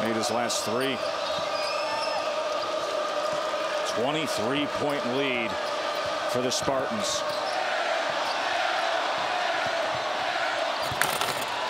Made his last three. 23 point lead for the Spartans.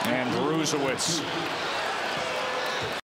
And Brusewitz